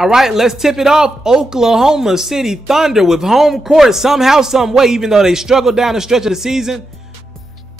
All right, let's tip it off. Oklahoma City Thunder with home court somehow, some way, even though they struggled down the stretch of the season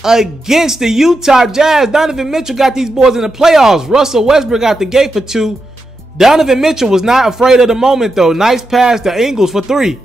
against the Utah Jazz. Donovan Mitchell got these boys in the playoffs. Russell Westbrook got the gate for two. Donovan Mitchell was not afraid of the moment, though. Nice pass to Ingles for three.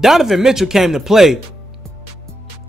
Donovan Mitchell came to play.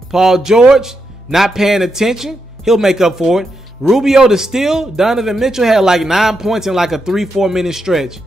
Paul George not paying attention. He'll make up for it. Rubio to steal. Donovan Mitchell had like nine points in like a three, four minute stretch.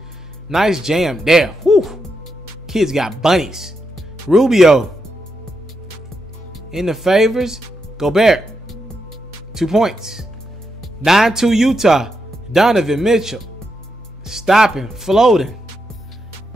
Nice jam there. Whew. Kids got bunnies. Rubio in the favors. Gobert. Two points. 9 2 Utah. Donovan Mitchell. Stopping, floating.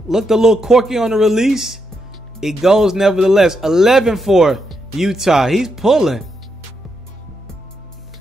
Looked a little quirky on the release. It goes nevertheless. 11 for Utah. He's pulling.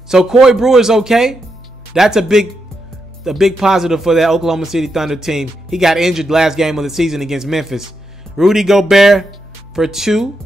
So Corey Brewer's okay. That's a big a big positive for that Oklahoma City Thunder team. He got injured last game of the season against Memphis. Rudy Gobert for two.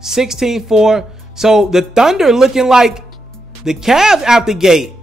16 4. So the Thunder looking like the Cavs out the gate.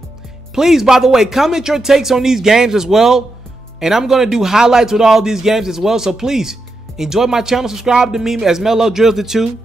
Please, by the way, comment your takes on these games as well. And I'm going to do highlights with all these games as well. So please enjoy my channel. Subscribe to me as Melo drills the two.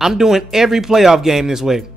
I'm doing every playoff game this way.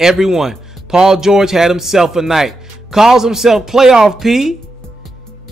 Everyone. Paul George had himself a night. Calls himself playoff P.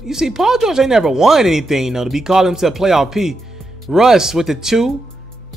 You see, Paul George ain't never won anything, though, to be calling himself playoff P. Russ with the two.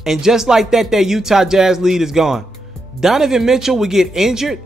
And just like that, that Utah Jazz lead is gone. Donovan Mitchell would get injured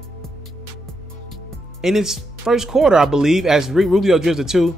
in his first quarter, I believe, as Rubio drills the two.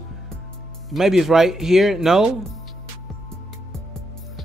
Maybe it's right here. No.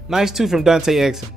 Nice two from Dante Exum.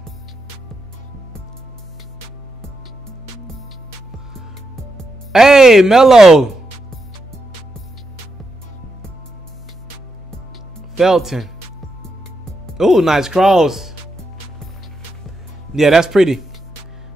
Hey, Melo. Felton. Oh, nice cross. Yeah, that's pretty.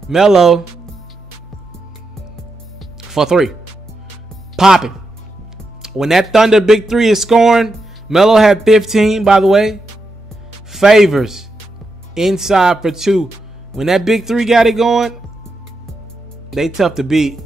Melo for three. Popping. When that Thunder big three is scoring, Melo had 15, by the way. Favors inside for two. When that big three got it going, they tough to beat.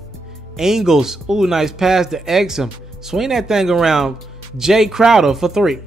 Ingles, ooh, nice pass to Exum. Swing that thing around. Jae Crowder for three.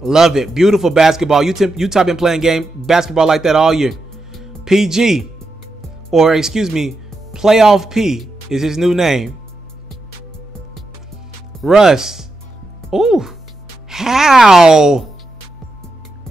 Love it. Beautiful basketball. Utah, Utah been playing game basketball like that all year. PG, or excuse me, Playoff P is his new name. Russ. Ooh, how?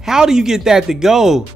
How do you get that to go?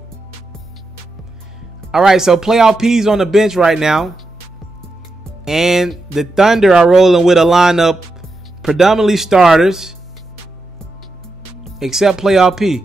All right, so Playoff P's on the bench right now. And the Thunder are rolling with a lineup predominantly starters, except playoff P.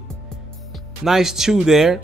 Nice two there.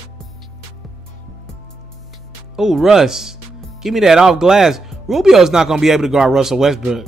Oh, Russ. Give me that off glass. Rubio's not going to be able to guard Russell Westbrook.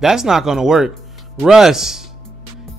That's not going to work. Russ.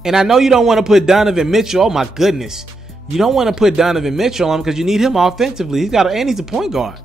And I know you don't want to put Donovan Mitchell. Oh, my goodness. You don't want to put Donovan Mitchell on because you need him offensively. He's got and he's a point guard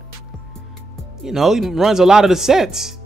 you know, he runs a lot of the sets.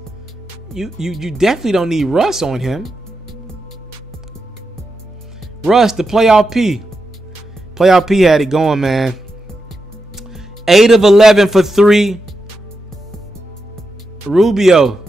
You you you definitely don't need Russ on him. Russ, the playoff P. Playoff P had it going, man. Eight of eleven for three. Rubio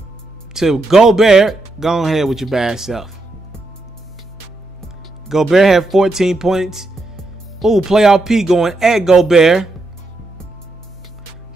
to Gobert. Go ahead with your bad self. Gobert had 14 points. Ooh, playoff P going at Gobert.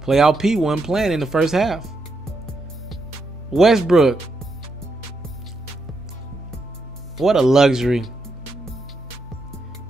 Playoff P1 plan in the first half. Westbrook. What a luxury.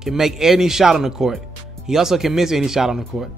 Can make any shot on the court. He also can miss any shot on the court.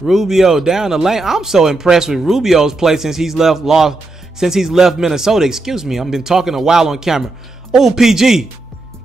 Rubio down the lane. I'm so impressed with Rubio's play since he's left lost since he's left Minnesota. Excuse me. I've been talking a while on camera. Oh, PG.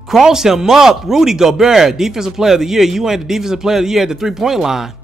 Cross him up. Rudy Gobert, defensive player of the year. You ain't the defensive player of the year at the three-point line.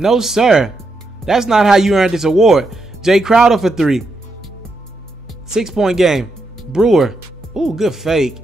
No, sir. That's not how you earned this award. Jae Crowder for three. Six point game. Brewer. Ooh, good fake.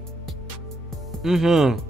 Mm-hmm.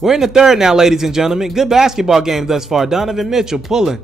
We're in the third now, ladies and gentlemen. Good basketball game thus far. Donovan Mitchell pulling.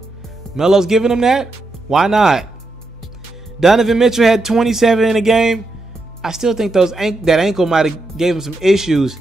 Melo's giving him that? Why not? Donovan Mitchell had 27 in a game. I still think those that ankle might have gave him some issues.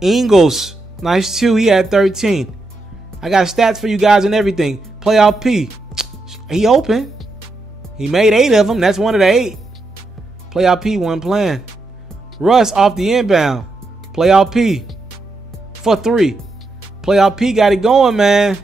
Ingles, nice too. He had 13. I got stats for you guys and everything. Playoff P. He open. He made eight of them. That's one of the eight. Playoff P one playing. Russ off the inbound. Playoff P for three. Playoff P got it going, man.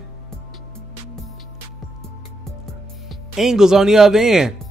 Ingles on the other end.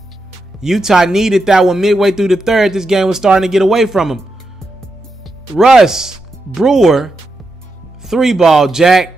Utah needed that one midway through the third. This game was starting to get away from him. Russ Brewer, three ball, Jack.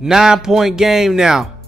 Nine point game now.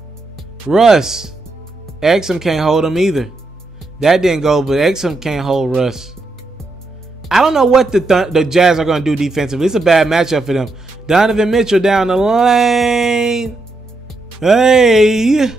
Russ. Exum can't hold him either. That didn't go, but Exum can't hold Russ. I don't know what the th- the Jazz are going to do defensively. It's a bad matchup for them. Donovan Mitchell down the lane. Hey.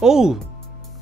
Oh,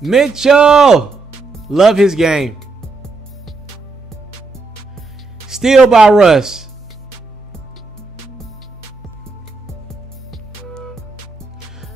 Mitchell. Love his game. Steal by Russ.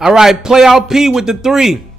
All right, playoff P with the three.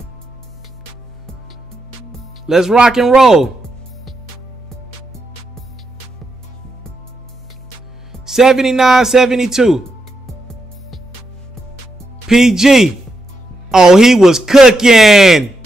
Let's rock and roll. 79 72. PG. Oh, he was cooking.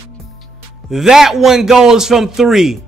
That one goes from three.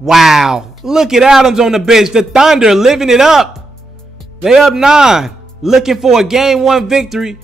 Wow. Look at Adams on the bench. The Thunder living it up. They up nine. Looking for a game one victory.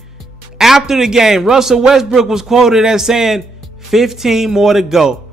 After the game, Russell Westbrook was quoted as saying, 15 more to go.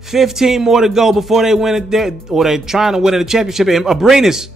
15 more to go before they win it there, or they're trying to win the championship. And Abrines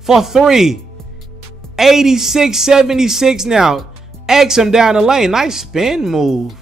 for three. 86 76 now. Exum down the lane. Nice spin move.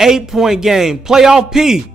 Eight point game. Playoff P.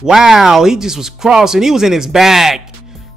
Wow, he just was crossing. He was in his bag.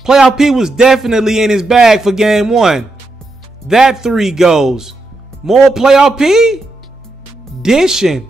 Playoff P was definitely in his bag for game one. That three goes. More playoff P? Dishing.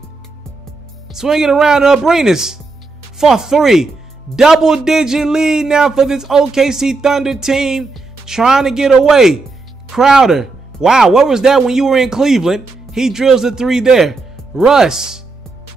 Swinging around the Abrines for three. Double digit lead now for this OKC Thunder team. Trying to get away. Crowder. Wow, what was that when you were in Cleveland? He drills the three there. Russ.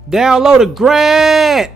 Down low to Grant.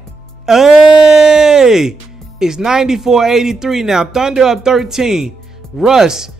Hey! It's 94-83 now. Thunder up 13. Russ,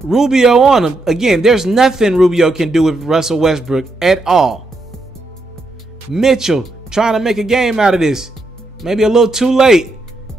Rubio on him. Again, there's nothing Rubio can do with Russell Westbrook at all. Mitchell trying to make a game out of this. Maybe a little too late.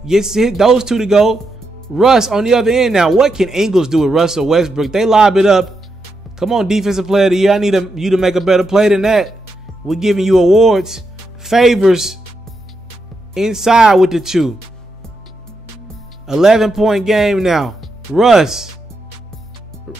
Gets to hit those two to go. Russ on the other end now. What can Ingles do with Russell Westbrook? They lob it up. Come on, defensive player of the year. I need a, you to make a better play than that. We're giving you awards. Favors inside with the two. 11 point game now. Russ.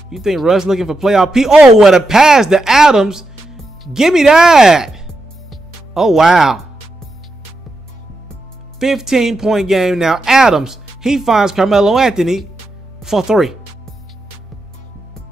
You think Russ looking for playoff P? Oh, what a pass to Adams. Give me that. Oh, wow. 15 point game now. Adams, he finds Carmelo Anthony for three.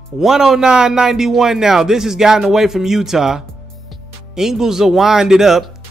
109 91 now. This has gotten away from Utah. Ingles will wind it up.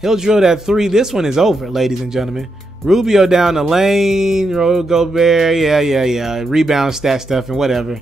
He'll drill that three. This one is over, ladies and gentlemen. Rubio down the lane. Rudy Gobert. Yeah, yeah, yeah. Rebound stat stuff and whatever.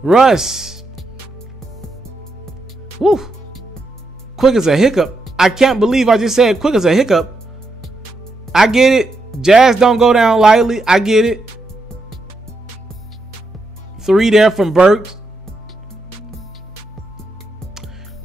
Russ. Woo. Quick as a hiccup. I can't believe I just said quick as a hiccup. I get it. Jazz don't go down lightly. I get it. Three there from Burks.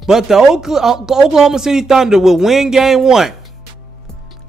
But the Oklahoma City Thunder will win game one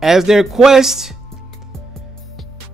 as their quest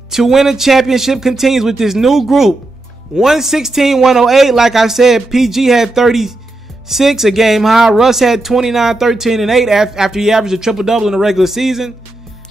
to win a championship continues with this new group. 116 108. Like I said, PG had 36, a game high. Russ had 29, 13, and 8 after he averaged a triple double in the regular season.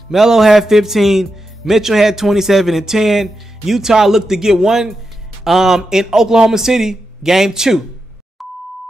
Melo had 15. Mitchell had 27 and 10. Utah looked to get one um, in Oklahoma City, game two.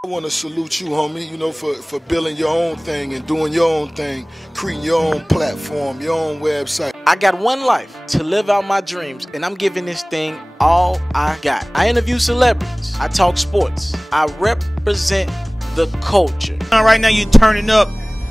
I want to salute you, homie, you know, for, for building your own thing and doing your own thing, creating your own platform, your own website. I got one life to live out my dreams, and I'm giving this thing all I got. I interview celebrities, I talk sports, I represent the culture. Right now, you're turning up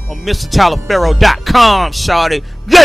on MrTaliaferro.com, shawty. Yeah.